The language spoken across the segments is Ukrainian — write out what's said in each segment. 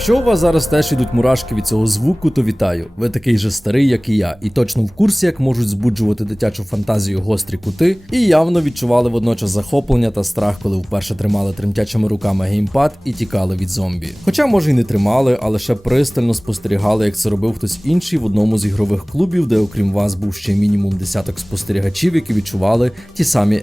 Якщо у вас зараз теж ідуть мурашки від цього звуку, то вітаю. Ви такий же старий, як і я, і точно в курсі, як можуть збуджувати дитячу фантазію гострі кути, і явно відчували водночас захоплення та страх, коли вперше тримали тремтячими руками геймпад і тікали від зомбі. Хоча, може, й не тримали, а лише пристально спостерігали, як це робив хтось інший в одному з ігрових клубів, де окрім вас був ще мінімум десяток спостерігачів, які відчували ті самі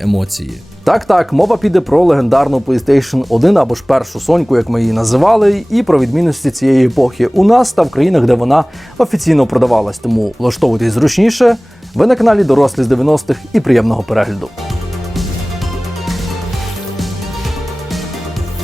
емоції. Так, так, мова піде про легендарну PlayStation 1 або ж першу соньку, як ми її називали, і про відмінності цієї епохи у нас та в країнах, де вона офіційно продавалась. Тому влаштовуйтесь зручніше. Ви на каналі Дорослі з 90-х і приємного перегляду.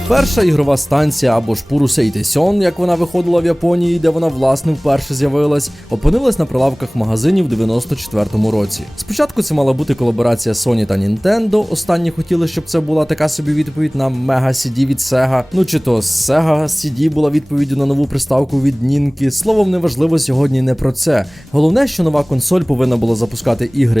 Перша ігрова станція або ж Purusei Сьон, як вона виходила в Японії, де вона власне вперше з'явилась, опинилась на прилавках магазинів в 94-му році. Спочатку це мала бути колаборація Sony та Nintendo. Останні хотіли, щоб це була така собі відповідь на Mega CD від Sega. Ну чи то Sega CD була відповіддю на нову приставку від Нінки. Словом, неважливо сьогодні не про це. Головне, що нова консоль повинна була запускати ігри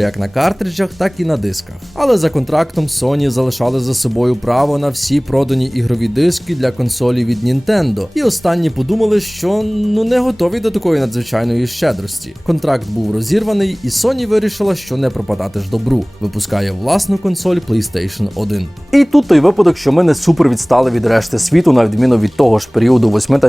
як на картриджах, так і на дисках. Але за контрактом Sony залишали за собою право на всі продані ігрові диски для консолі від Nintendo. І останні подумали, що ну не готові до такої надзвичайної щедрості. Контракт був розірваний, і Sony вирішила, що не пропадати ж добру. Випускає власну консоль PlayStation 1. І тут той випадок, що ми не супер відстали від решти світу, на відміну від того ж періоду 8 та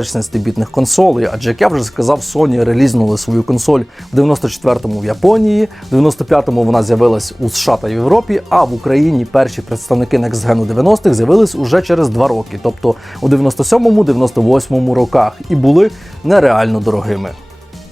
16-бітних консолей. Адже як я вже сказав, Sony релізнули свою консоль в 94-му в Японії, в 95-му вона з'явилась у США та Європі, а в Україні перші представники Next Gen 90-х з'явились уже через два роки, тобто у 97-му-98 роках, і були нереально дорогими.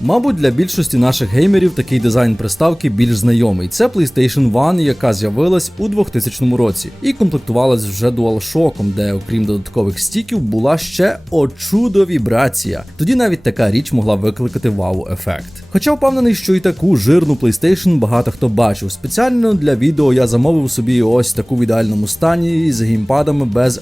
Мабуть, для більшості наших геймерів такий дизайн приставки більш знайомий. Це PlayStation 1, яка з'явилась у 2000 році, і комплектувалась вже DualShock, де, окрім додаткових стіків, була ще о чудо вібрація. Тоді навіть така річ могла викликати вау-ефект. Хоча впевнений, що і таку жирну PlayStation багато хто бачив. Спеціально для відео я замовив собі ось таку в ідеальному стані з геймпадами без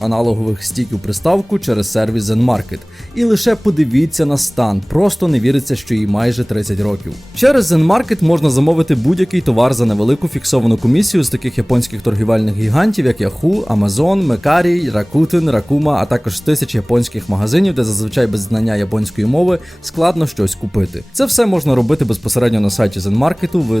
аналогових стіків приставку через сервіс ZenMarket. І лише подивіться на стан, просто не віриться, що їй майже 30 років. Через ZenMarket можна замовити будь-який товар за невелику фіксовану комісію з таких японських торгівельних гігантів, як Yahoo, Amazon, Mercari, Rakuten, Rakuma, а також тисяч японських магазинів, де зазвичай без знання японської мови складно щось купити. Це все можна робити безпосередньо на сайті ZenMarket. Ви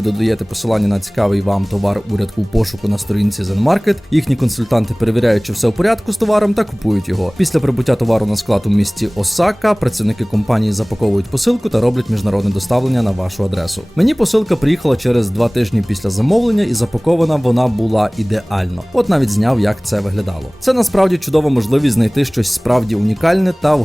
додаєте посилання на цікавий вам товар у рядку пошуку на сторінці ZenMarket. Їхні консультанти перевіряють, чи все в порядку з товаром та купують його. Після прибуття товару на склад у місті Осака працівники компанії запаковують посилку та роблять міжнародне доставлення на вашу адресу. Мені посилка приїхала через два тижні після замовлення, і запакована вона була ідеально. От навіть зняв, як це виглядало. Це насправді чудова можливість знайти щось справді унікальне та в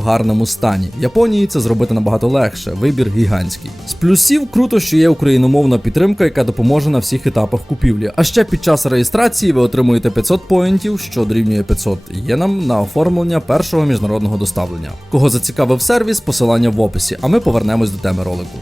гарному стані. В Японії це зробити набагато легше. Вибір гігантський. Плюсів круто, що є україномовна підтримка, яка допоможе на всіх етапах купівлі. А ще під час реєстрації ви отримуєте 500 поінтів, що дорівнює 500 єнам на оформлення першого міжнародного доставлення. Кого зацікавив сервіс, посилання в описі, а ми повернемось до теми ролику.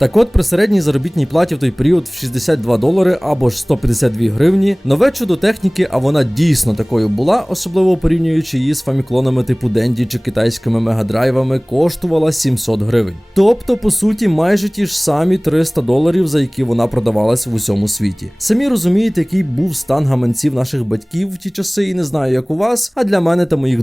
Так от при середній заробітній платі в той період в 62 долари або ж 152 гривні, нове чудо техніки, а вона дійсно такою була, особливо порівнюючи її з фаміклонами типу Денді чи китайськими мегадрайвами, коштувала 700 гривень. Тобто, по суті, майже ті ж самі 300 доларів, за які вона продавалась в усьому світі. Самі розумієте, який був стан гаманців наших батьків в ті часи, і не знаю, як у вас, а для мене та моїх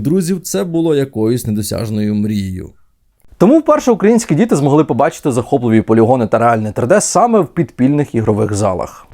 друзів це було якоюсь недосяжною мрією. Тому вперше українські діти змогли побачити захопливі полігони та реальне 3D саме в підпільних ігрових залах.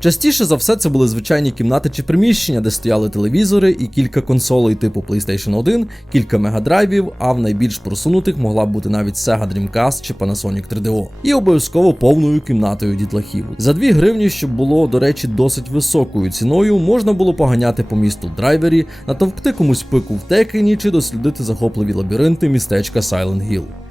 Частіше за все це були звичайні кімнати чи приміщення, де стояли телевізори і кілька консолей типу PlayStation 1, кілька мегадрайвів, а в найбільш просунутих могла б бути навіть Sega Dreamcast чи Panasonic 3DO. І обов'язково повною кімнатою дітлахів. За 2 гривні, що було, до речі, досить високою ціною, можна було поганяти по місту драйвері, натовкти комусь пику в текені чи дослідити захопливі лабіринти містечка Silent Hill.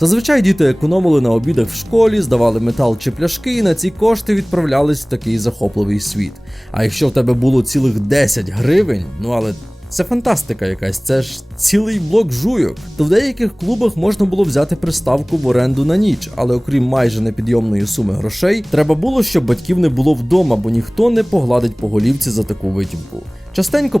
Зазвичай діти економили на обідах в школі, здавали метал чи пляшки, і на ці кошти відправлялись в такий захопливий світ. А якщо в тебе було цілих 10 гривень, ну але це фантастика якась, це ж цілий блок жуйок. То в деяких клубах можна було взяти приставку в оренду на ніч, але окрім майже непідйомної суми грошей, треба було, щоб батьків не було вдома, бо ніхто не погладить по голівці за таку витівку. Частенько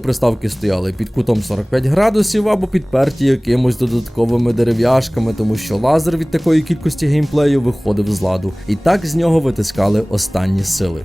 приставки стояли під кутом 45 градусів або підперті якимось додатковими дерев'яшками, тому що лазер від такої кількості геймплею виходив з ладу, і так з нього витискали останні сили.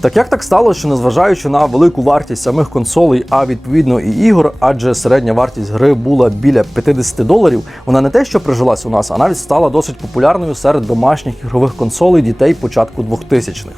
Так як так сталося, що незважаючи на велику вартість самих консолей, а відповідно і ігор, адже середня вартість гри була біля 50 доларів, вона не те, що прижилась у нас, а навіть стала досить популярною серед домашніх ігрових консолей дітей початку 2000-х.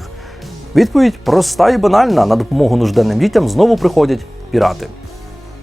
Відповідь проста і банальна: на допомогу нужденним дітям знову приходять пірати.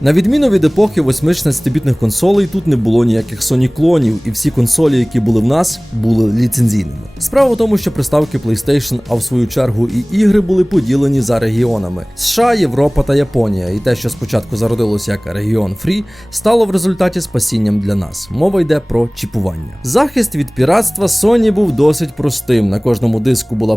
На відміну від епохи 8-16-бітних консолей, тут не було ніяких Sony клонів, і всі консолі, які були в нас, були ліцензійними. Справа в тому, що приставки PlayStation, а в свою чергу і ігри були поділені за регіонами: США, Європа та Японія. І те, що спочатку зародилося як регіон Free, стало в результаті спасінням для нас. Мова йде про чіпування. Захист від піратства Sony був досить простим. На кожному диску була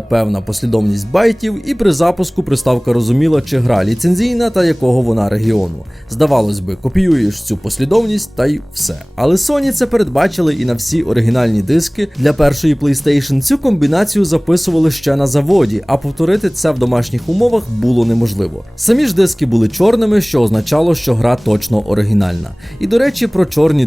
певна послідовність байтів, і при запуску приставка розуміла, чи гра ліцензійна та якого вона регіону. Здавалось би, копіюєш цю послідовність та й все. Але Sony це передбачили і на всі оригінальні диски для першої PlayStation цю комбінацію записували ще на заводі, а повторити це в домашніх умовах було неможливо. Самі ж диски були чорними, що означало, що гра точно оригінальна. І до речі, про чорні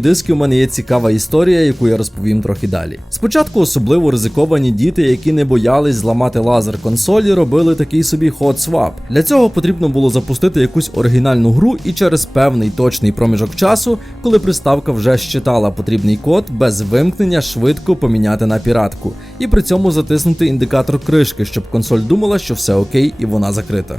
диски у мене є цікава історія, яку я розповім трохи далі. Спочатку особливо ризиковані діти, які не боялись зламати лазер консолі, робили такий собі hot swap. Для цього потрібно було запустити якусь оригінальну гру і через певний точний проміжок часу, коли приставка вже щитала потрібний код, без вимкнення швидко поміняти на піратку, і при цьому затиснути індикатор кришки, щоб консоль думала, що все окей і вона закрита.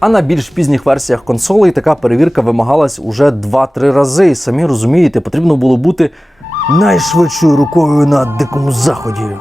А на більш пізніх версіях консолей така перевірка вимагалась уже 2-3 рази. І самі розумієте, потрібно було бути найшвидшою рукою на дикому заході.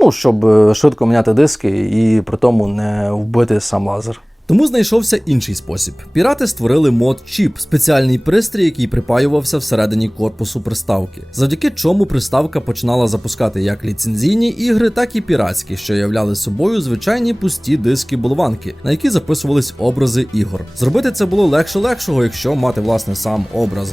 Ну, щоб е, швидко міняти диски і при тому не вбити сам лазер. Тому знайшовся інший спосіб. Пірати створили мод чіп, спеціальний пристрій, який припаювався всередині корпусу приставки, завдяки чому приставка починала запускати як ліцензійні ігри, так і піратські, що являли собою звичайні пусті диски болванки, на які записувались образи ігор. Зробити це було легше легшого, якщо мати власне сам образ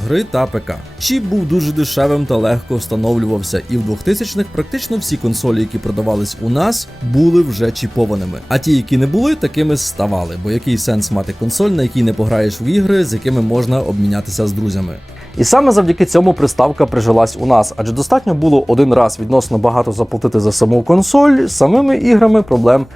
гри та ПК. Чіп був дуже дешевим та легко встановлювався, і в 2000-х практично всі консолі, які продавались у нас, були вже чіпованими. А ті, які не були, такими ставали бо який сенс мати консоль, на якій не пограєш в ігри, з якими можна обмінятися з друзями. І саме завдяки цьому приставка прижилась у нас, адже достатньо було один раз відносно багато заплатити за саму консоль, самими іграми проблем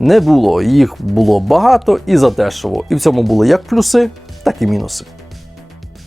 не було. Їх було багато і задешево. І в цьому були як плюси, так і мінуси.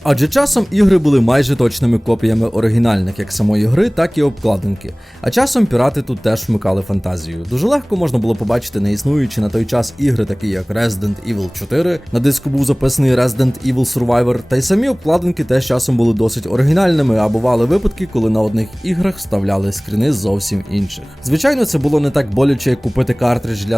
Адже часом ігри були майже точними копіями оригінальних як самої гри, так і обкладинки. А часом пірати тут теж вмикали фантазію. Дуже легко можна було побачити неіснуючі на той час ігри, такі як Resident Evil 4. На диску був записаний Resident Evil Survivor, та й самі обкладинки теж часом були досить оригінальними, а бували випадки, коли на одних іграх вставляли скрини зовсім інших. Звичайно, це було не так боляче, як купити картридж для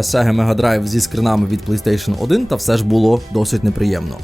Sega Mega Drive зі скринами від PlayStation 1, та все ж було досить неприємно.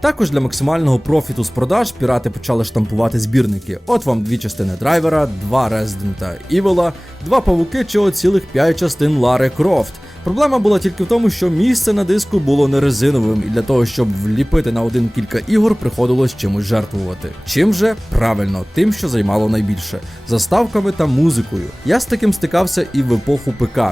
Також для максимального профіту з продаж пірати почали штампувати збірники. От вам дві частини драйвера, два Resident Evil, два павуки чи цілих п'ять частин Лари Крофт. Проблема була тільки в тому, що місце на диску було не резиновим, і для того, щоб вліпити на один кілька ігор, приходилось чимось жертвувати. Чим же правильно, тим, що займало найбільше заставками та музикою. Я з таким стикався і в епоху ПК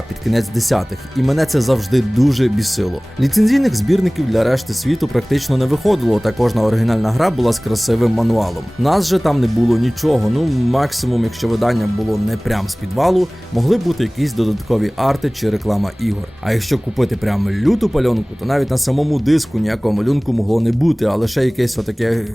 під кінець десятих, і мене це завжди дуже бісило. Ліцензійних збірників для решти світу практично не виходило, та кожна оригінальна гра була з красивим мануалом. Нас же там не було нічого. Ну максимум, якщо видання було не прям з підвалу, могли бути якісь додаткові арти чи реклама ігор. А якщо купити прямо люту пальонку, то навіть на самому диску ніякого малюнку могло не бути, а лише якесь отаке.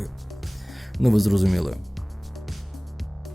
Ну ви зрозуміли.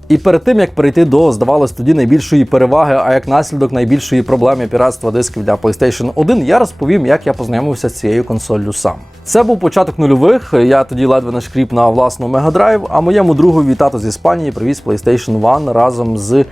І перед тим як перейти до, здавалось, тоді найбільшої переваги, а як наслідок найбільшої проблеми піратства дисків для PlayStation 1, я розповім, як я познайомився з цією консоллю сам. Це був початок нульових. Я тоді ледве нашкріп на власну Drive, а моєму другові тато з Іспанії привіз PlayStation 1 разом з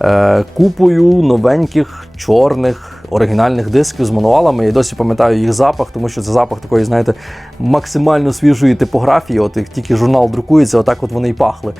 е, купою новеньких чорних оригінальних дисків з мануалами. Я досі пам'ятаю їх запах, тому що це запах такої, знаєте, максимально свіжої типографії. От як тільки журнал друкується, отак от вони й пахли.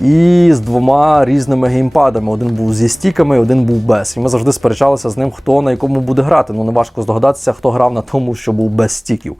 І з двома різними геймпадами. Один був зі стіками, один був без. І ми завжди сперечалися з ним, хто на якому буде грати. Ну неважко здогадатися, хто грав на тому, що був без стіків.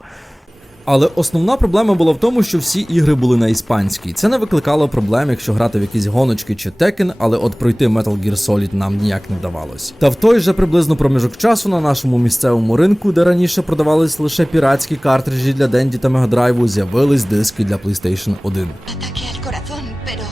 Але основна проблема була в тому, що всі ігри були на іспанській. Це не викликало проблем, якщо грати в якісь гоночки чи текен, але от пройти Metal Gear Solid нам ніяк не вдавалось. Та в той же приблизно проміжок часу на нашому місцевому ринку, де раніше продавались лише піратські картриджі для Денді та Мегадрайву, з'явились диски для PlayStation 1. Ataque al corazón, pero...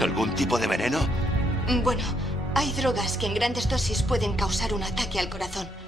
¿Algún tipo de veneno? Bueno, hay drogas que en grandes dosis pueden causar un ataque al corazón.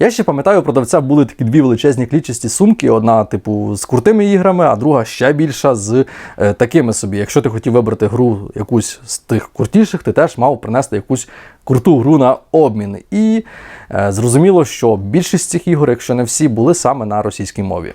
Я ще пам'ятаю, у продавця були такі дві величезні клітчасті сумки: одна, типу, з крутими іграми, а друга ще більша з е, такими собі. Якщо ти хотів вибрати гру якусь з тих крутіших, ти теж мав принести якусь круту гру на обмін. І е, зрозуміло, що більшість цих ігор, якщо не всі, були саме на російській мові.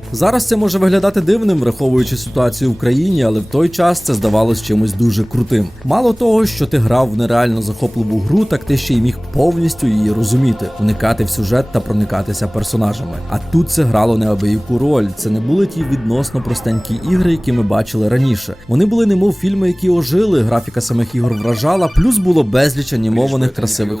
Зараз це може виглядати дивним, враховуючи ситуацію в країні, але в той час це здавалось чимось дуже крутим. Мало того, що ти грав в нереально захопливу гру, так ти ще й міг повністю її розуміти, вникати в сюжет та проникатися персонажами. А тут це грало неабияку роль. Це не були ті відносно простенькі ігри, які ми бачили раніше. Вони були немов фільми, які ожили. Графіка самих ігор вражала, плюс було безліч анімованих красивих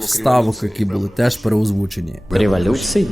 вставок, які були теж переозвучені. Революции?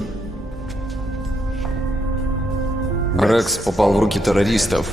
Рекс попал в руки террористов.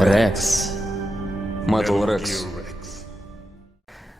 Рекс. Метал Рекс.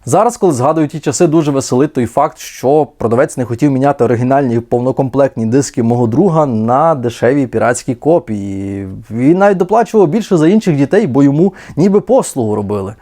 Зараз, коли згадую ті часи, дуже веселить той факт, що продавець не хотів міняти оригінальні повнокомплектні диски мого друга на дешеві піратські копії. Він навіть доплачував більше за інших дітей, бо йому ніби послугу робили.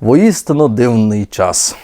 Воістину дивний час.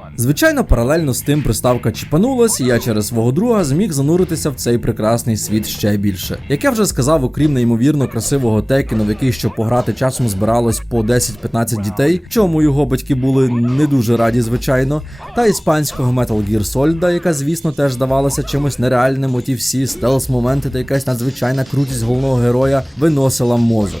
Звичайно, паралельно з тим приставка чіпанулась, і я через свого друга зміг зануритися в цей прекрасний світ ще більше. Як я вже сказав, окрім неймовірно красивого текіну, в який щоб пограти часом збиралось по 10-15 дітей, чому його батьки були не дуже раді, звичайно, та іспанського Metal Gear Solid, яка, звісно, теж здавалася чимось нереальним. Оті всі стелс-моменти та якась надзвичайна крутість головного героя виносила мозок.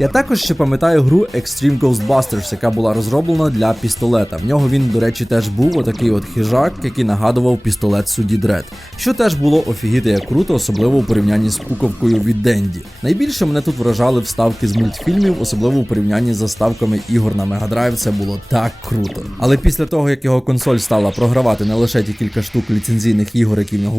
Я також ще пам'ятаю гру Extreme Ghostbusters, яка була розроблена для пістолета. В нього він, до речі, теж був отакий от хижак, який нагадував пістолет судді Дред, що теж було офігіти як круто, особливо у порівнянні з пуковкою від Денді. Найбільше мене тут вражали вставки з мультфільмів, особливо у порівнянні з заставками ігор на Drive. Це було так круто. Але після того, як його консоль стала програвати не лише ті кілька штук ліцензійних ігор, які в нього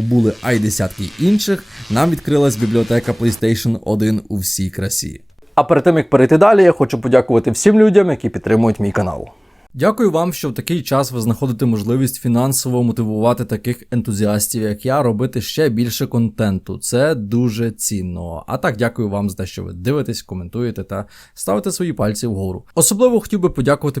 були, а й десятки інших, нам відкрилась бібліотека PlayStation 1 у всій красі. А перед тим як перейти далі, я хочу подякувати всім людям, які підтримують мій канал. Дякую вам, що в такий час ви знаходите можливість фінансово мотивувати таких ентузіастів, як я, робити ще більше контенту. Це дуже цінно. А так, дякую вам за те, що ви дивитесь, коментуєте та ставите свої пальці вгору. Особливо хотів би подякувати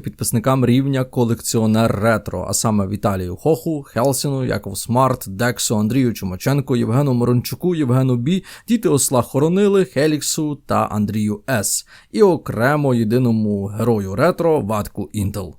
підписникам рівня колекціонер ретро, а саме Віталію Хоху, Хелсіну, Яков Смарт, Дексу, Андрію Чумаченко, Євгену Морончуку, Євгену Бі, Діти Осла Хоронили, Хеліксу та Андрію С. І окремо єдиному герою ретро Ватку Інтел.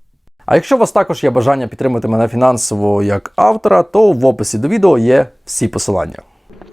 А якщо у вас також є бажання підтримати мене фінансово як автора, то в описі до відео є всі посилання.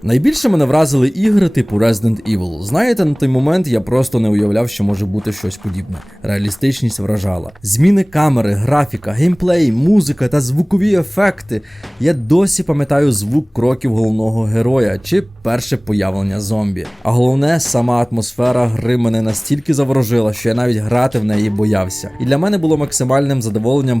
Найбільше мене вразили ігри типу Resident Evil. Знаєте, на той момент я просто не уявляв, що може бути щось подібне. Реалістичність вражала. Зміни камери, графіка, геймплей, музика та звукові ефекти. Я досі пам'ятаю звук кроків головного героя чи перше появлення зомбі. А головне, сама атмосфера гри мене настільки заворожила, що я навіть грати в неї боявся. І для мене було максимальним задоволенням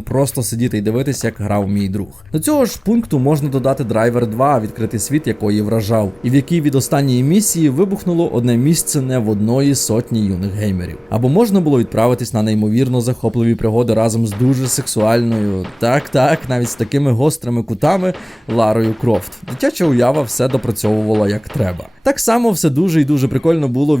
просто сидіти і дивитися, як грав мій друг. До цього ж пункту можна додати Driver 2, відкритий світ якої вражав, і в якій від останньої місії вибухнуло одне місце не в одної сотні юних геймерів. Або можна було відправитись на неймовірно захопливі пригоди разом з дуже сексуальною, так так, навіть з такими гострими кутами Ларою Крофт. Дитяча уява все допрацьовувала як треба. Так само все дуже і дуже прикольно було в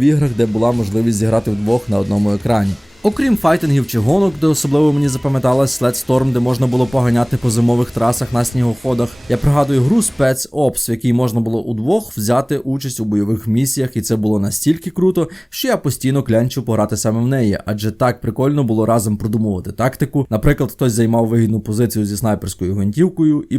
іграх, де була можливість зіграти вдвох на одному екрані. Окрім файтингів чи гонок, де особливо мені запам'яталась Sled Storm, де можна було поганяти по зимових трасах на снігоходах. Я пригадую гру Spec Ops, в якій можна було удвох взяти участь у бойових місіях, і це було настільки круто, що я постійно клянчив пограти саме в неї, адже так прикольно було разом продумувати тактику. Наприклад, хтось займав вигідну позицію зі снайперською гвинтівкою і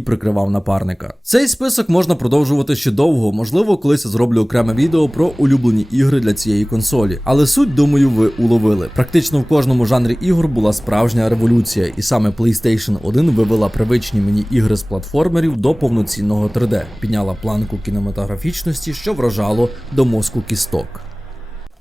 прикривав напарника. Цей список можна продовжувати ще довго. Можливо, колись я зроблю окреме відео про улюблені ігри для цієї консолі. Але суть, думаю, ви уловили. Практично в кожному жанрі ігор була справжня революція, і саме PlayStation 1 вивела привичні мені ігри з платформерів до повноцінного 3D, підняла планку кінематографічності, що вражало до мозку кісток.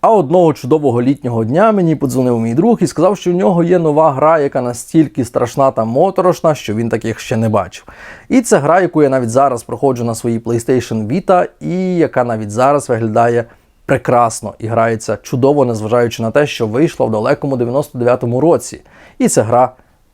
А одного чудового літнього дня мені подзвонив мій друг і сказав, що в нього є нова гра, яка настільки страшна та моторошна, що він таких ще не бачив. І це гра, яку я навіть зараз проходжу на своїй PlayStation Vita, і яка навіть зараз виглядає прекрасно і грається чудово, незважаючи на те, що вийшла в далекому 99-му році. І це гра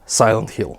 Silent Hill.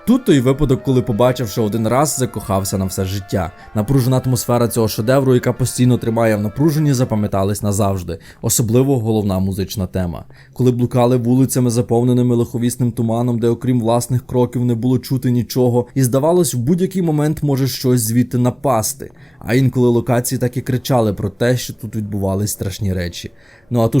Тут той випадок, коли побачив, що один раз закохався на все життя. Напружена атмосфера цього шедевру, яка постійно тримає в напруженні, запам'ятались назавжди, особливо головна музична тема. Коли блукали вулицями, заповненими лиховісним туманом, де окрім власних кроків не було чути нічого, і здавалось, в будь-який момент може щось звідти напасти. А інколи локації так і кричали про те, що тут відбувались страшні речі. Ну а ту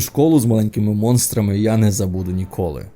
школу з маленькими монстрами я не забуду ніколи.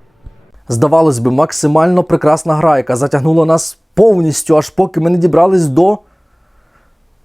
Здавалось би, максимально прекрасна гра, яка затягнула нас повністю, аж поки ми не дібрались до.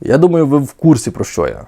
Я думаю, ви в курсі про що я.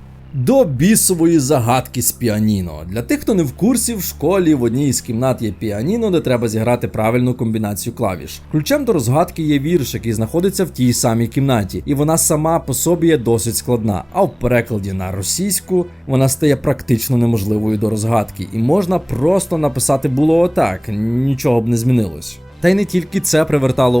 До бісової загадки з піаніно. Для тих, хто не в курсі, в школі в одній із кімнат є піаніно, де треба зіграти правильну комбінацію клавіш. Ключем до розгадки є вірш, який знаходиться в тій самій кімнаті, і вона сама по собі є досить складна. А в перекладі на російську вона стає практично неможливою до розгадки, і можна просто написати було отак, нічого б не змінилось. Та й не тільки це привертало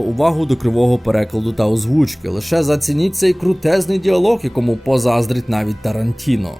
увагу до кривого перекладу та озвучки. Лише зацініть цей крутезний діалог, якому позаздрить навіть Тарантіно.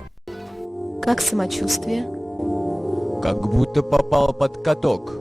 Как самочувствие? Как будто попала под каток.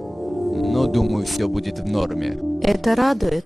Но думаю, все будет в норме. Это радует.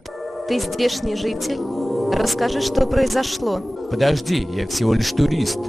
Ты здешний житель? Расскажи, что произошло. Подожди, я всего лишь турист.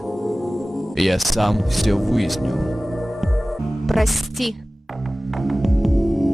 Я сам все выясню. Прости.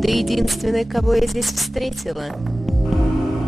Ты единственный, кого я здесь встретила.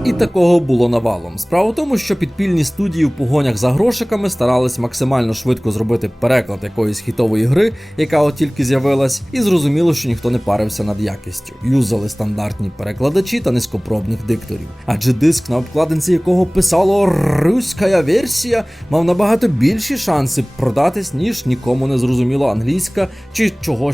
І такого було навалом. Справа в тому, що підпільні студії в погонях за грошиками старались максимально швидко зробити переклад якоїсь хітової гри, яка от тільки з'явилась, і зрозуміло, що ніхто не парився над якістю. Юзали стандартні перекладачі та низькопробних дикторів. Адже диск, на обкладинці якого писало руська версія, мав набагато більші шанси продатись, ніж нікому не зрозуміла англійська чи чого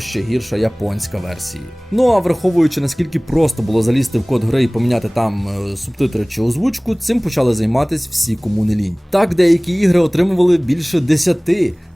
ще гірша японська версії. Ну а враховуючи наскільки просто було залізти в код гри і поміняти там е, субтитри чи озвучку, цим почали займатися всі кому не лінь. Так деякі ігри отримували більше 10,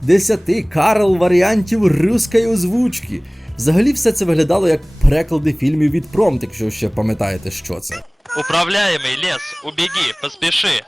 10 Карл варіантів руської озвучки. Взагалі все це виглядало як переклади фільмів від Промт, якщо ще пам'ятаєте, що це. Управляемый лес, убеги, поспеши.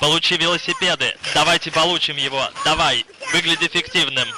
Получи велосипеды. Давайте получим его. Давай, выгляди эффективным.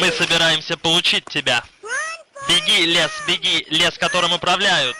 Мы собираемся получить тебя. Беги, лес, беги, лес, которым управляют.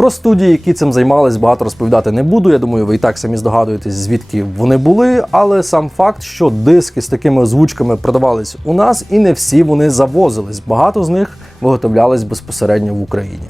Про студії, які цим займались, багато розповідати не буду. Я думаю, ви і так самі здогадуєтесь, звідки вони були. Але сам факт, що диски з такими озвучками продавались у нас, і не всі вони завозились. Багато з них виготовлялись безпосередньо в Україні.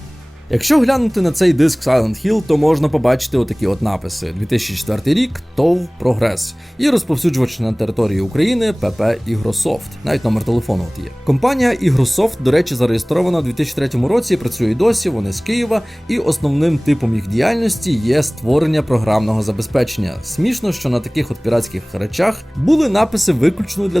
Якщо глянути на цей диск Silent Hill, то можна побачити отакі от написи: 2004 рік, ТОВ Прогрес і розповсюджувач на території України ПП Ігрософт. Навіть номер телефону от є. Компанія Ігрософт, до речі, зареєстрована у 2003 році. Працює досі. Вони з Києва, і основним типом їх діяльності є створення програмного забезпечення. Смішно, що на таких от піратських речах були написи виключно для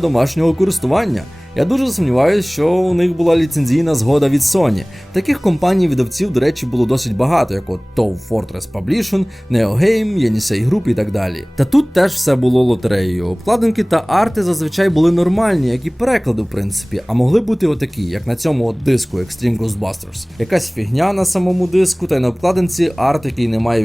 домашнього користування. Я дуже сумніваюся, що у них була ліцензійна згода від Sony. Таких компаній видавців, до речі, було досить багато, як от TOW Fortress Publishing, NeoGame, Yenisei Group і так далі. Та тут теж все було лотереєю. Обкладинки та арти зазвичай були нормальні, як і переклади, в принципі, а могли бути отакі, як на цьому от диску Extreme Ghostbusters. Якась фігня на самому диску, та й на обкладинці арт, який не має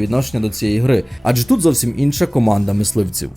відношення до цієї гри, адже тут зовсім інша команда мисливців.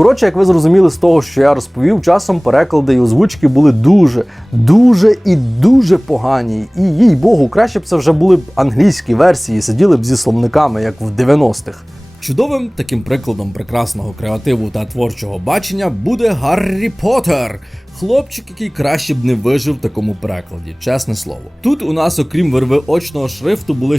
Коротше, як ви зрозуміли з того, що я розповів, часом переклади і озвучки були дуже, дуже і дуже погані. І їй Богу, краще б це вже були б англійські версії, сиділи б зі словниками, як в 90-х. Чудовим таким прикладом прекрасного креативу та творчого бачення буде Гаррі Поттер. Хлопчик, який краще б не вижив в такому перекладі, чесне слово. Тут у нас, окрім верви очного шрифту, були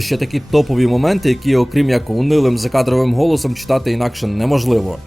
ще такі топові моменти, які, окрім як унилим закадровим голосом, читати інакше неможливо.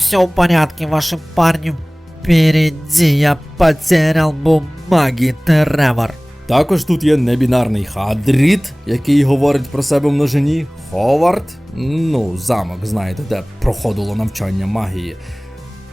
Все в порядке, ваши парни. Впереди я потерял бумаги, Тревор. Також тут є небінарний Хадріт, який говорить про себе в множині. Ховард, ну, замок, знаєте, де проходило навчання магії.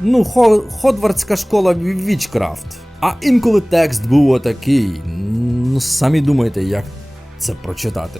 Ну, хо, Ходвардська школа Вічкрафт. А інколи текст був отакий. Ну, самі думайте, як це прочитати.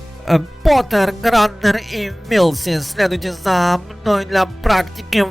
Поттер, Граннер и Милси, следуйте за мной для практики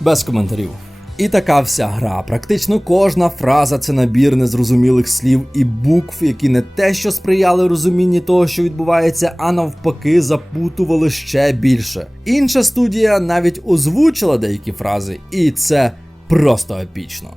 Без коментарів. І така вся гра. Практично кожна фраза це набір незрозумілих слів і букв, які не те, що сприяли розумінні того, що відбувається, а навпаки, запутували ще більше. Інша студія навіть озвучила деякі фрази, і це просто епічно.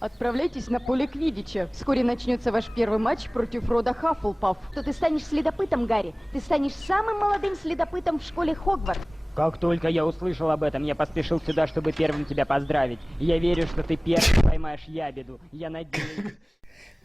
Отправляйтесь на поле Квидича. Вскоре начнется ваш первый матч против рода Хаффлпаф. То ты станешь следопытом, Гарри. Ты станешь самым молодым следопытом в школе Хогвартс. Как только я услышал об этом, я поспешил сюда, чтобы первым тебя поздравить. Я верю, что ты первым поймаешь ябеду. Я надеюсь...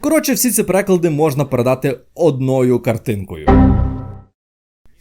Коротше, всі ці переклади можна передати одною картинкою.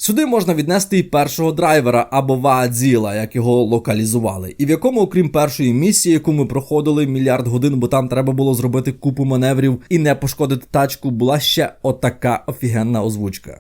Сюди можна віднести і першого драйвера або Ваадзіла, як його локалізували, і в якому, окрім першої місії, яку ми проходили мільярд годин, бо там треба було зробити купу маневрів і не пошкодити тачку, була ще отака офігенна озвучка.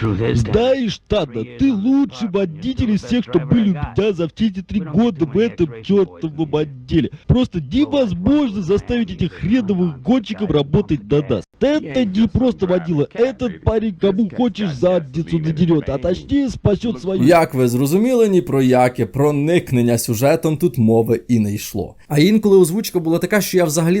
Знаешь, Тана, ты лучший водитель из всех, что были у меня за все эти три года в этом чертовом отделе. Просто невозможно заставить этих хреновых гонщиков работать на нас. Это не просто водила, этот парень кому хочешь задницу надерет, а точнее спасет свою... Як ви зрозуміли, ні про яке проникнення сюжетом тут мови і не йшло. А інколи озвучка була така, що я взагалі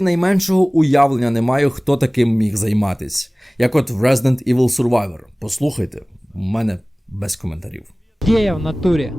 найменшого уявлення не маю, хто таким міг займатись. Як от в Resident Evil Survivor. Послухайте, у мене без коментарів. Где я в натуре?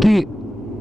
Ты,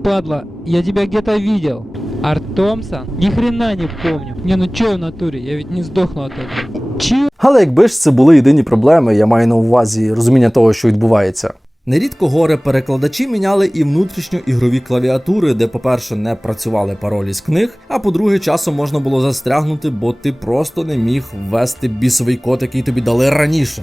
падла, я тебя где-то видел. Арт Томпсон? Ни хрена не помню. Не, ну чё в натуре? Я ведь не сдохну от этого. Чё? Але якби ж це були єдині проблеми, я маю на увазі розуміння того, що відбувається. Нерідко горе-перекладачі міняли і внутрішньо ігрові клавіатури, де, по-перше, не працювали паролі з книг, а по-друге, часом можна було застрягнути, бо ти просто не міг ввести бісовий код, який тобі дали раніше.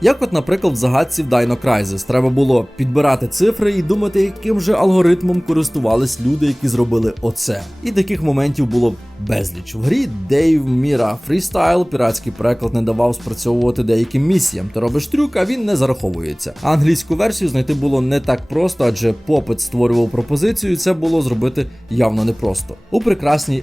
Як, от, наприклад, в загадці в Dino Crisis треба було підбирати цифри і думати, яким же алгоритмом користувались люди, які зробили оце. І таких моментів було безліч. В грі Дейв Міра Freestyle піратський переклад не давав спрацьовувати деяким місіям. Ти робиш трюк, а він не зараховується. А англійську версію знайти було не так просто, адже попит створював пропозицію, і це було зробити явно непросто. У прекрасній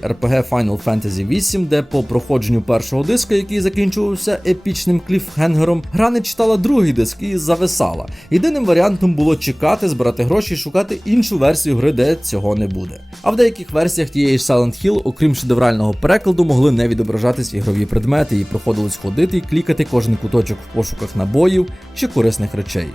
RPG Final Fantasy VIII, де по проходженню першого диска, який закінчувався епічним кліфхенгером, гра не читала другий диск і зависала. Єдиним варіантом було чекати, збирати гроші і шукати іншу версію гри, де цього не буде. А в деяких версіях тієї Silent Hill, окрім шедеврального перекладу, могли не відображатись ігрові предмети і проходилось ходити і клікати кожен куточок в пошуках набоїв чи корисних речей.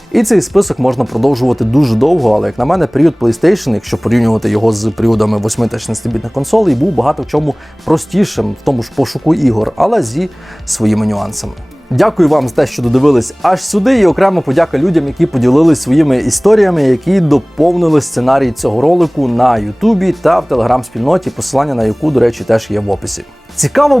І цей список можна продовжувати дуже довго, але як на мене, період PlayStation, якщо порівнювати його з періодами 8 та 16-бітних консолей, був багато в чому простішим в тому ж пошуку ігор, але зі своїми нюансами. Дякую вам за те, що додивились аж сюди, і окремо подяка людям, які поділились своїми історіями, які доповнили сценарій цього ролику на Ютубі та в телеграм-спільноті, посилання на яку, до речі, теж є в описі. Цікаво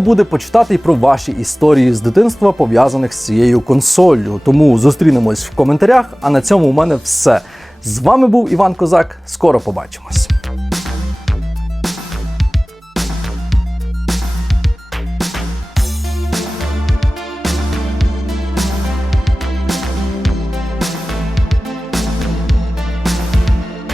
буде почитати і про ваші історії з дитинства, пов'язаних з цією консоллю. Тому зустрінемось в коментарях. А на цьому у мене все. З вами був Іван Козак. Скоро побачимось.